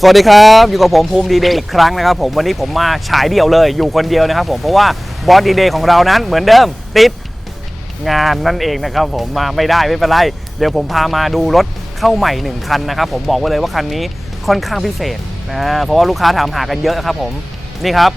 สวัสดีครับ อยู่กับผมภูมิดีเดย์อีกครั้งนะครับผมวันนี้ผมมาฉายเดี่ยวเลย อยู่คนเดียวนะครับผมเพราะว่าบอสดีเดย์ของเรานั้นเหมือนเดิมติดงานนั่นเองนะครับผมมาไม่ได้ไม่เป็นไร เดี๋ยวผมพามาดูรถเข้าใหม่ 1 คันนะครับผมบอกไว้เลยว่าคันนี้ค่อนข้างพิเศษนะเพราะว่าลูกค้าถามหากันเยอะนะครับผมนี่ครับ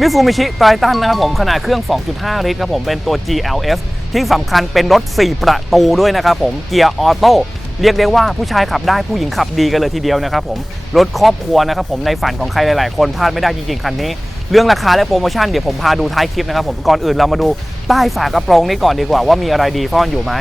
มิฟูมิชิไตรตันนะครับผมขนาดเครื่อง 2.5 ลิตรครับผมเป็นตัว GLS ที่สำคัญเป็นรถ 4 ประตูด้วยนะครับผมเกียร์ออโต้ เรียกได้ว่าผู้ชายขับได้ผู้หญิงขับดีกันเลยทีเดียวนะครับผมรถครอบครัวนะครับผมในฝันของใครหลาย ๆ คนพลาดไม่ได้จริง ๆ คันนี้ เรื่องราคาและโปรโมชั่นเดี๋ยวผมพาดูท้ายคลิปนะครับผมก่อนอื่นเรามาดูใต้ฝากระโปรงนี้ก่อนดีกว่าว่ามีอะไรดีซ่อนอยู่ไหม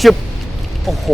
ชึบโอ้โห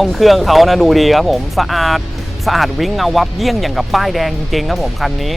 ห้องเครื่องเขานะดูดีครับผมสะอาดสะอาดวิ่งเงาวับเยี่ยงอย่างกับป้ายแดงจริงๆครับผมคันนี้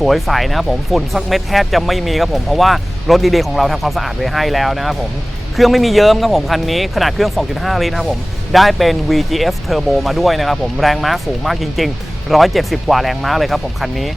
สวยใสนะครับผมฝุ่นสักเม็ดแทบจะไม่มีครับผมเพราะว่ารถดีเดย์ของเราทำความสะอาดไว้ให้แล้วนะครับผม เครื่องไม่มีเยิ้มครับผมคันนี้ขนาดเครื่อง 2.5 ลิตรนะครับผม ได้เป็น VGF Turbo มาด้วยนะครับผมแรงม้าสูงมากจริง ๆ 170 กว่าแรงม้าเลยครับผมคันนี้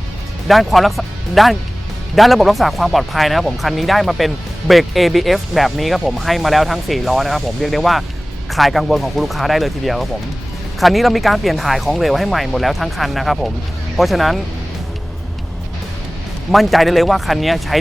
ด้านความรักษาด้านด้านระบบรักษาความปลอดภัยนะครับผมคันนี้ได้มาเป็นเบรก ABS แบบนี้ครับผมให้มาแล้วทั้ง 4 ล้อนะครับผมเรียกได้ว่าคลายกังวลของคุณลูกค้าได้เลยทีเดียวครับผมคันนี้เรามีการเปลี่ยนถ่ายของเหลวให้ใหม่หมดแล้วทั้งคันนะครับผมเพราะฉะนั้นมั่นใจได้เลยว่าคันนี้ใช้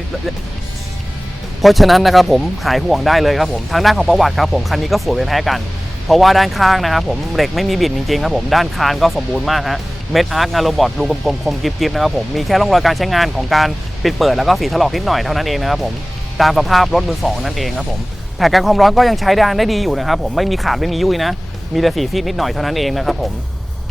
เพราะฉะนั้นนะครับผมหายห่วงได้เลยครับผมทางด้านของประวัติครับผมคันนี้ก็สวยไม่แพ้กัน เพราะว่าด้านข้างนะครับผมเหล็กไม่มีบิดจริงๆครับผมด้านคานก็สมบูรณ์มากฮะเม็ดอาร์คงานโรบอทรูกลมๆคมกริบๆนะครับผมมีแค่ร่องรอยการใช้งานของการปิดเปิดแล้วก็สีถลอกนิดหน่อยเท่านั้นเองนะครับผมตามสภาพรถมือสองนั่นเองครับผมแผงกันความร้อนก็ยังใช้ได้ได้ดีอยู่นะครับผมไม่มีขาดไม่มียุ่ยนะ มีแต่สีซีดนิดหน่อยเท่านั้นเองนะครับผม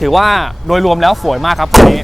ถือว่าโดยรวมแล้วสวยมากครับคันนี้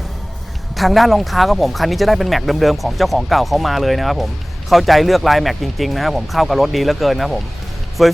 ทางด้านรองเท้าครับผมคันนี้จะได้เป็นแม็กเดิมๆของเจ้าของเก่าเขามาเลยนะครับผม เข้าใจเลือกลายแม็กจริงๆนะครับผมเข้ากับรถดีเหลือเกินนะครับผม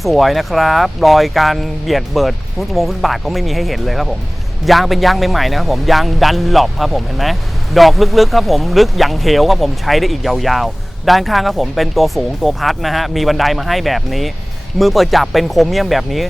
สวยๆนะครับรอยการเบียดเบิดฟุตวงฟุตบาทก็ไม่มีให้เห็นเลยครับผมยางเป็นยางใหม่ๆนะครับผมยางดันหลบครับผมเห็นไหมดอกลึกๆครับผมลึกอย่างเหวครับผมใช้ได้อีกยาวๆ ด้านข้างครับผมเป็นตัวสูงตัวพัดนะฮะมีบันไดมาให้แบบนี้ มือเปิดจับเป็นโครเมียมแบบนี้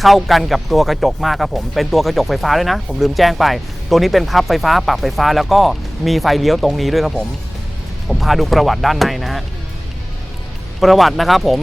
เข้ากันกับตัวกระจกมากครับผม เป็นตัวกระจกไฟฟ้าด้วยนะ ผมลืมแจ้งไป ตัวนี้เป็นพับไฟฟ้าปรับไฟฟ้า แล้วก็มีไฟเลี้ยวตรงนี้ด้วยครับผม ผมพาดูประวัติด้านในนะฮะ ประวัตินะครับผม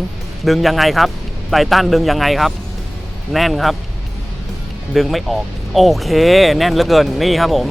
ดึงยังไงครับไททันดึงยังไงครับ แน่นครับ ดึงไม่ออก โอเค แน่นเหลือเกินนี่ครับผม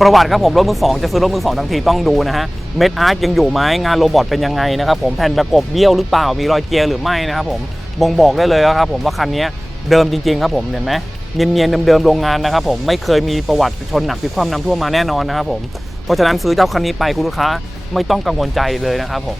ประวัติครับผมรถมือสองจะซื้อรถมือสองทั้งทีต้องดูนะฮะเม็ดอาร์ตยังอยู่ไหมงานโรบอทเป็นยังไงนะครับผมแผ่นประกบเบี้ยวหรือเปล่ามีรอยเจียหรือไม่นะครับผมบ่งบอกได้เลยครับผมว่าคันนี้เดิมจริง ๆ ครับผมเห็นไหมเนียนๆเดิมๆโรงงานนะครับผมไม่เคยมีประวัติชนหนักพิความน้ำท่วมมาแน่นอนนะครับผมเพราะฉะนั้นซื้อเจ้าคันนี้ไปคุณลูกค้าไม่ต้องกังวลใจเลยนะครับผม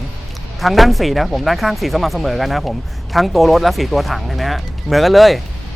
ทางด้านสีนะครับผมด้านข้างสีสม่ำเสมอกันนะครับผมทั้งตัวรถและสีตัวถังเห็นไหมฮะเหมือนกันเลย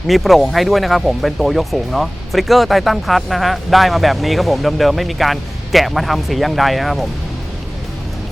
มีโปร่งให้ด้วยนะครับผมเป็นตัวยกสูงเนาะฟลิกเกอร์ไททันพัทนะฮะได้มาแบบนี้ครับผมเดิมๆไม่มีการแกะมาทำสีอย่างใดนะครับผม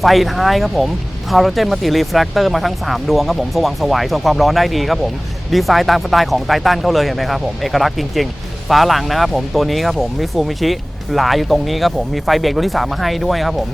ไฟท้ายครับผมฮาโลเจนมัลติรีเฟลคเตอร์มาทั้ง 3 ดวงครับผมสว่างสวยทนความร้อนได้ดีครับผมดีไซน์ตามสไตล์ของไททันเขาเลยเห็นไหมครับผมเอกลักษณ์จริง ๆ ฝาหลังนะครับผมตัวนี้ครับผมมิฟูมิชิหลายอยู่ตรงนี้ครับผมมีไฟเบรกตัวที่ 3 มาให้ด้วยครับผม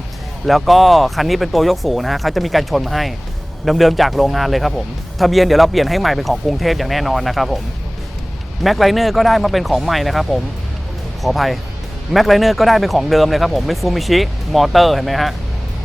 แล้วก็คันนี้เป็นตัวยกสูงนะฮะเขาจะมีการชนมาให้เดิมๆจากโรงงานเลยครับผมทะเบียนเดี๋ยวเราเปลี่ยนให้ใหม่เป็นของกรุงเทพอย่างแน่นอนนะครับผมแม็กไลเนอร์ก็ได้มาเป็นของใหม่นะครับผมขออภัยแม็กไลเนอร์ก็ได้เป็นของเดิมเลยครับผมมิฟูมิชิมอเตอร์เห็นไหมฮะ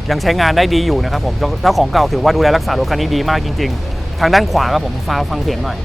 ยังใช้งานได้ดีอยู่นะครับผมเจ้าของเก่าถือว่าดูแลรักษารถคันนี้ดีมากจริง ๆ ทางด้านขวาครับผมฟังฟังเสียงหน่อย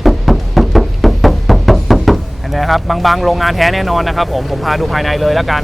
เห็นไหมครับบางๆโรงงานแท้แน่นอนนะครับผมผมพาดูภายในเลยแล้วกัน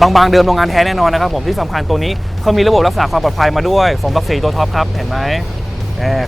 บางๆเดิมโรงงานแท้แน่นอนนะครับผมที่สำคัญตัวนี้เขามีระบบรักษาความปลอดภัยมาด้วยสมกับสีตัวท็อปครับเห็นไหม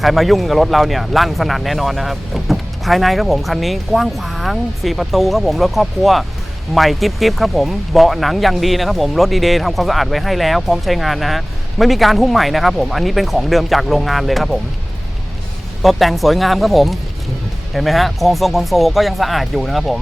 ใครมายุ่งกับรถเราเนี่ยลั่นสนั่นแน่นอนนะครับภายในครับผมคันนี้กว้างขวางสี่ประตูครับผมรถครอบครัวใหม่กิ๊บกิ๊บครับผมเบาะหนังอย่างดีนะครับผมรถดีเดย์ทำความสะอาดไว้ให้แล้ว พร้อมใช้งานนะฮะไม่มีการหุ้มใหม่นะครับผมอันนี้เป็นของเดิมจากโรงงานเลยครับผมตกแต่งสวยงามครับผม เห็นไหมฮะคอนโซลคอนโซลก็ยังสะอาดอยู่นะครับผม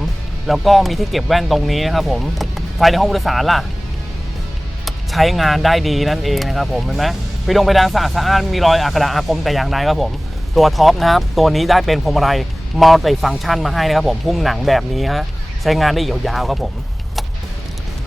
แล้วก็มีที่เก็บแว่นตรงนี้นะครับผม ไฟในห้องผู้โดยสารล่ะ ใช้งานได้ดีนั่นเองนะครับผมเห็นไหมไปดงไปดางสะอาดสะอ้านมีรอยอักระอาคมแต่อย่างใดครับผม ตัวท็อปนะครับ ตัวนี้ได้เป็นพวงมาลัยมัลติฟังก์ชันมาให้นะครับผมพุ่มหนังแบบนี้ฮะใช้งานได้ยาวๆครับผม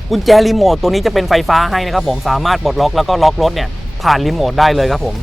กุญแจรีโมทตัวนี้จะเป็นไฟฟ้าให้นะครับผมสามารถปลดล็อกแล้วก็ล็อกรถเนี่ยผ่านรีโมทได้เลยครับผม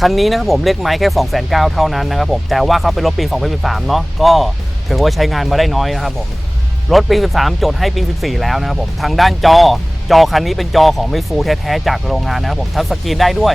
คันนี้นะครับผมเลขไม้แค่2 9 0 0 0เท่านั้นนะครับผมแต่ว่าเขาเป็นรถปี 2013 เนาะก็ถือว่าใช้งานมาได้น้อยนะครับผม รถปี 13 จดให้ปี 14 แล้วนะครับผมทางด้านจอจอคันนี้เป็นจอของมิฟูแท้ๆจากโรงงานนะครับผมทัชสกรีนได้ด้วย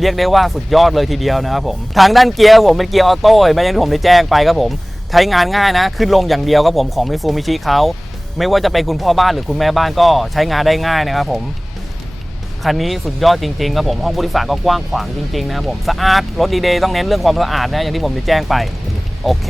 เรียกได้ว่าสุดยอดเลยทีเดียวนะครับผมทางด้านเกียร์ผมเป็นเกียร์ออโต้เห็นไหมอย่างที่ผมได้แจ้งไปครับผมใช้งานง่ายนะ ขึ้นลงอย่างเดียวครับผมของมิฟูมิชิเขาไม่ว่าจะเป็นคุณพ่อบ้านหรือคุณแม่บ้านก็ใช้งานได้ง่ายนะครับผมคันนี้สุดยอดจริงๆครับผมห้องผู้โดยสารก็กว้างขวางจริงๆนะครับผมสะอาดรถดีเดย์ต้องเน้นเรื่องความสะอาดนะอย่างที่ผมได้แจ้งไปโอเค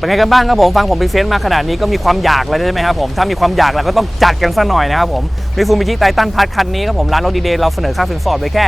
เป็นไงกันบ้างครับผมฟังผมพรีเซนต์มาขนาดนี้ก็มีความอยากแล้วใช่ไหมครับผมถ้ามีความอยากแล้วก็ต้องจัดกันซะหน่อยนะครับผมมิฟูมิจิไททันพัทคันนี้ครับผมร้านรถดีเดย์เราเสนอค่าสินสอดไว้แค่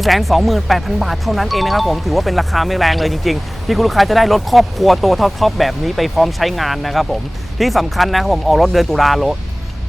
428,000 บาทเท่านั้นเองนะครับผมถือว่าเป็นราคาไม่แรงเลยจริงๆ ที่คุณลูกค้าจะได้รถครอบครัวตัวท็อปๆแบบนี้ไปพร้อมใช้งานนะครับผมที่สำคัญนะครับผมออกรถเดือนตุลารถ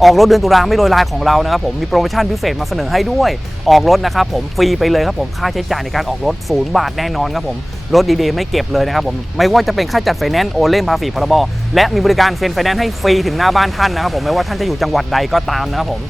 ออกรถเดือนตุลาไม่โดยลายของเรานะครับผมมีโปรโมชั่นพิเศษมาเสนอให้ด้วย ออกรถนะครับผมฟรีไปเลยครับผมค่าใช้จ่ายในการออกรถศูนย์บาทแน่นอนครับผมรถดีๆไม่เก็บเลยนะครับผมไม่ว่าจะเป็นค่าจัดไฟแนนซ์โอเล่มภาษีพรบและมีบริการเซ็นไฟแนนซ์ให้ฟรีถึงหน้าบ้านท่านนะครับผมไม่ว่าท่านจะอยู่จังหวัดใดก็ตามนะครับผม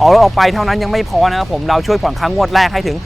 ออกรถออกไปเท่านั้นยังไม่พอนะครับผมเราช่วยผ่อนครั้งงวดแรกให้ถึง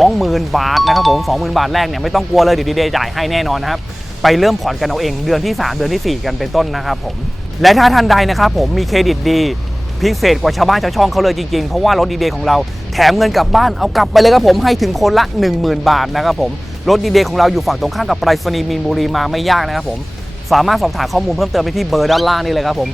20,000 บาทนะครับผม20,000 บาทแรกเนี่ยไม่ต้องกลัวเลยเดี๋ยวดีๆจ่ายให้แน่นอนนะครับไปเริ่มผ่อนกันเอาเองเดือนที่ 3 เดือนทีสี่4 กันเป็นต้นนะครับผมและถ้าท่านใดนะครับผมมีเครดิตดี พิเศษกว่าชาวบ้านชาวช่องเขาเลยจริงๆ เพราะว่ารถดีเดย์ของเราแถมเงินกลับบ้านเอากลับไปเลยครับผมให้ถึงคนละ 10,000 บาทนะครับผมรถดีเดย์ของเราอยู่ฝั่งตรงข้ามกับไปรษณีย์มีนบุรีมาไม่ยากนะครับผมสามารถสอบถามข้อมูลเพิ่มเติมไปที่เบอร์ด้านล่างนี่เลยครับผม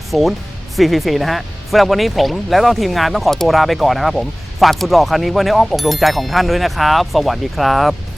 0632980444 นะฮะสำหรับวันนี้ผมและต้องทีมงานต้องขอตัวลาไปก่อนนะครับผม ฝากสุดหล่อคันนี้ไว้ในอ้อมอกดวงใจของท่านด้วยนะครับ สวัสดีครับ